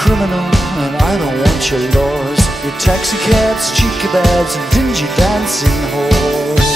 criminal, and I don't want your laws. Your taxi cabs, cheap kebabs, and dingy dancing halls.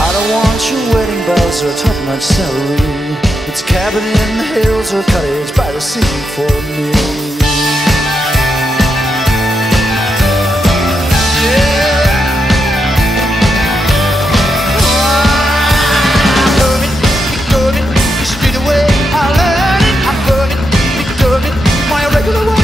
I don't want your wedding bells or top-notch salary. It's cabin in the hills or cottage by the sea for me.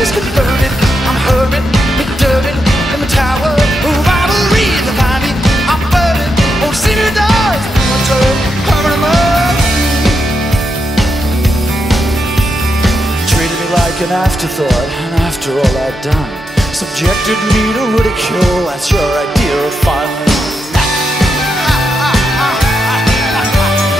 Converted, I'm hermit, McDermitt, in the tower of rivalry. The valley, I'm burning, won't see me. I'm turn, permanent love. Treated me like an afterthought, and after all I'd done, subjected me to ridicule. That's your idea of fun.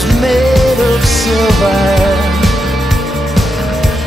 Was made of silver.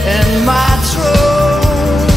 And my throne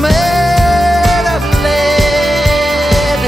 made of lead.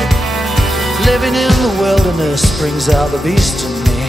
Living in the wilderness brings out the beast in me.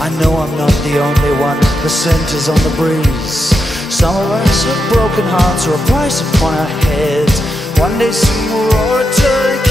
I know I'm not the only one, the scent is on the breeze. Some of us have broken hearts or a price upon our heads. One day we'll all return